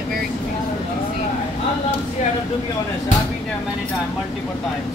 get very confused with DC. I love Seattle to be honest. I've been there many times, multiple times.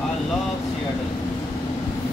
I love Seattle.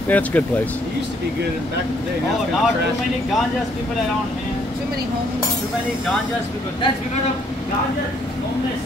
Yeah, it's a good place. It used to be good in back in the day. Now Oh, it's now too many ganjas people around, man. Too many homeless. Too many ganjas people. That's because of ganjas, homeless.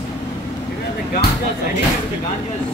Because of the ganjas, addicted to the ganjas.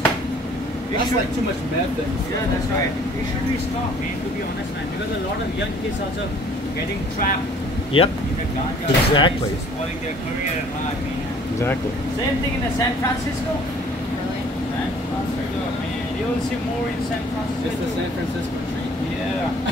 It That's should- like too much meth and Yeah, that's right. It should be stopped, man, to be honest, man. Because a lot of young kids also getting trapped Yep, in the ganja. Exactly. It's spoiling their career and life, man. exactly. Same thing in the San Francisco. Really? San Francisco, man. You will see more in San Francisco. just the. San Francisco treat. Yeah.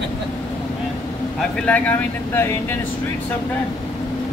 oh, man. I feel like I'm in the Indian street sometimes.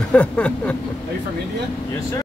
Are you from India? Yes, sir.